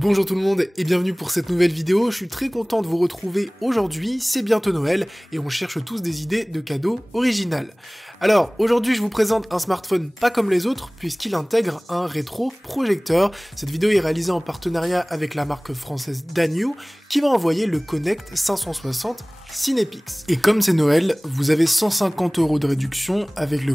Bonjour tout le monde et bienvenue pour cette nouvelle vidéo. Je suis très content de vous retrouver aujourd'hui, c'est bientôt Noël et on cherche tous des idées de cadeaux originales. Alors aujourd'hui je vous présente un smartphone pas comme les autres puisqu'il intègre un rétro-projecteur. Cette vidéo est réalisée en partenariat avec la marque française Danyu qui va envoyer le Connect 560 Cinepix. Et comme c'est Noël, vous avez 150 euros de réduction avec le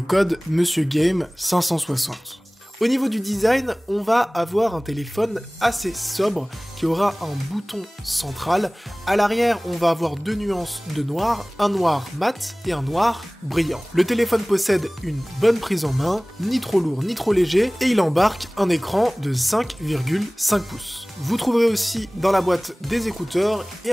code Monsieur Game 560. Au niveau du design, on va avoir un téléphone assez sobre qui aura un bouton central. À l'arrière, on va avoir deux nuances de noir, un noir mat et un noir brillant. Le téléphone possède une bonne prise en main, ni trop lourd ni trop léger, et il embarque un écran de 5,5 pouces. Vous trouverez aussi dans la boîte des écouteurs et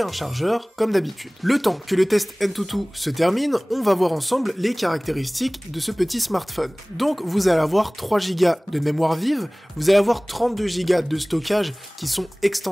un chargeur comme d'habitude. Le temps que le test N22 se termine, on va voir ensemble les caractéristiques de ce petit smartphone. Donc vous allez avoir 3 Go de mémoire vive, vous allez avoir 32 Go de stockage qui sont extensibles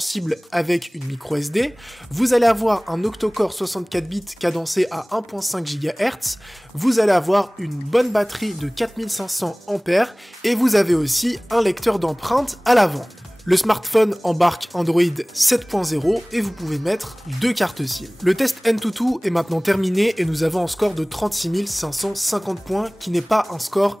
avec une micro SD, vous allez avoir un octocore 64 bits cadencé à 1.5 GHz, vous allez avoir une bonne batterie de 4500 A et vous avez aussi un lecteur d'empreintes à l'avant. Le smartphone embarque Android 7.0 et vous pouvez mettre deux cartes SIM. Le test N22 est maintenant terminé et nous avons un score de 36 550 points qui n'est pas un score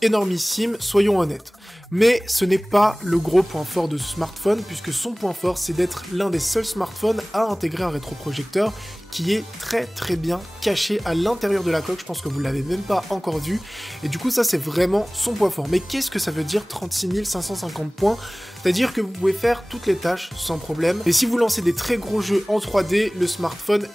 énormissime, soyons honnêtes. Mais ce n'est pas le gros point fort de ce smartphone puisque son point fort c'est d'être l'un des seuls smartphones à intégrer un rétroprojecteur qui est très très bien caché à l'intérieur de la coque, je pense que vous l'avez même pas encore vu, et du coup ça c'est vraiment son point fort. Mais qu'est-ce que ça veut dire 36 550 points? C'est-à-dire que vous pouvez faire toutes les tâches sans problème, et si vous lancez des très gros jeux en 3D, le smartphone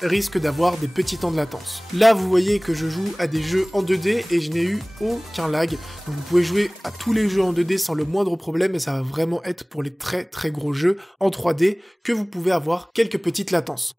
risque d'avoir des petits temps de latence. Là vous voyez que je joue à des jeux en 2D et je n'ai eu aucun lag, donc vous pouvez jouer à tous les jeux en 2D sans le moindre problème, et ça va vraiment être pour les très très gros jeux en 3D que vous pouvez avoir quelques petites latences.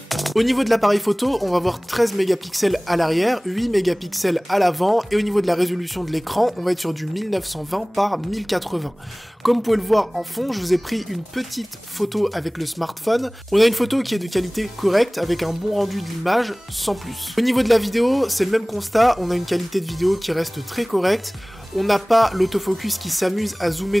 Au niveau de l'appareil photo, on va voir 13 mégapixels à l'arrière, 8 mégapixels à l'avant, et au niveau de la résolution de l'écran, on va être sur du 1920 par 1080. Comme vous pouvez le voir en fond, je vous ai pris une petite photo avec le smartphone. On a une photo qui est de qualité correcte, avec un bon rendu de l'image, sans plus. Au niveau de la vidéo, c'est le même constat, on a une qualité de vidéo qui reste très correcte. On n'a pas l'autofocus qui s'amuse à zoomer,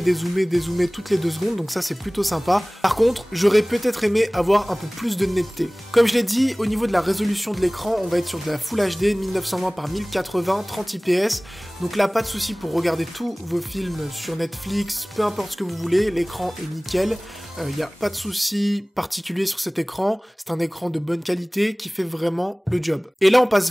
dézoomer, dézoomer toutes les deux secondes, donc ça c'est plutôt sympa. Par contre, j'aurais peut-être aimé avoir un peu plus de netteté. Comme je l'ai dit, au niveau de la résolution de l'écran, on va être sur de la Full HD 1920 par 1080, 30 IPS. Donc là, pas de souci pour regarder tous vos films sur Netflix, peu importe ce que vous voulez, l'écran est nickel. Il euh, n'y a pas de souci particulier sur cet écran. C'est un écran de bonne qualité qui fait vraiment le job. Et là, on passe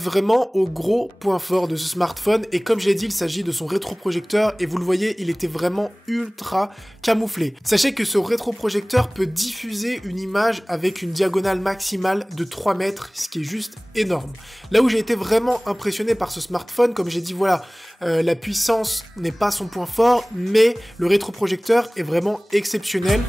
vraiment au gros point fort de ce smartphone. Et comme je l'ai dit, il s'agit de son rétroprojecteur. Et vous le voyez, il était vraiment ultra camouflé. Sachez que ce rétroprojecteur peut diffuser une image avec une diagonale maximale de 3 mètres, ce qui est juste énorme. Là où j'ai été vraiment impressionné par ce smartphone, comme j'ai dit, voilà, euh, la puissance n'est pas son point fort, mais le rétroprojecteur est vraiment exceptionnel.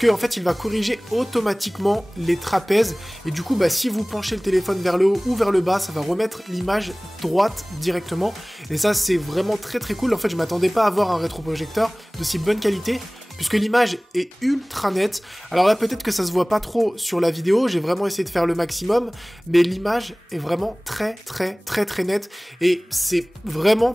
Puisque en fait il va corriger automatiquement les trapèzes. Et du coup bah, si vous penchez le téléphone vers le haut ou vers le bas ça va remettre l'image droite directement. Et ça c'est vraiment très très cool. En fait je m'attendais pas à avoir un rétroprojecteur de si bonne qualité puisque l'image est ultra nette. Alors là, peut-être que ça se voit pas trop sur la vidéo, j'ai vraiment essayé de faire le maximum, mais l'image est vraiment très, très, très, très nette, et c'est vraiment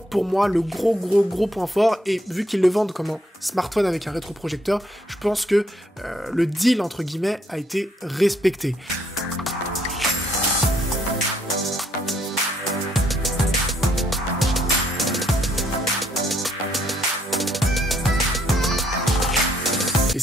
pour moi le gros, gros, gros point fort, et vu qu'ils le vendent comme un smartphone avec un rétroprojecteur, je pense que euh, le deal, entre guillemets, a été respecté.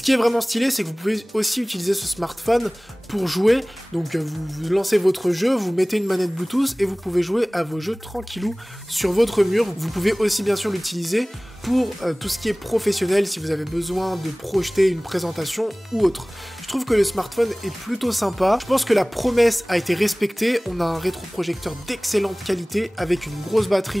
Ce qui est vraiment stylé, c'est que vous pouvez aussi utiliser ce smartphone pour jouer. Donc euh, vous, lancez votre jeu, vous mettez une manette Bluetooth et vous pouvez jouer à vos jeux tranquillou sur votre mur. Vous pouvez aussi bien sûr l'utiliser pour euh, tout ce qui est professionnel, si vous avez besoin de projeter une présentation ou autre. Je trouve que le smartphone est plutôt sympa. Je pense que la promesse a été respectée. On a un rétroprojecteur d'excellente qualité avec une grosse batterie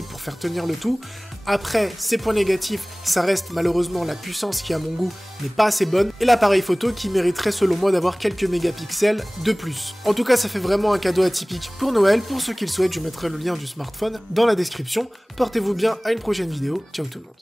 pour faire tenir le tout. Après, ces points négatifs, ça reste malheureusement la puissance qui à mon goût n'est pas assez bonne et l'appareil photo qui mériterait selon moi d'avoir quelques mégapixels de plus. En tout cas, ça fait vraiment un cadeau atypique pour Noël. Pour ceux qui le souhaitent, je mettrai le lien du smartphone dans la description. Portez-vous bien à une prochaine vidéo. Ciao tout le monde.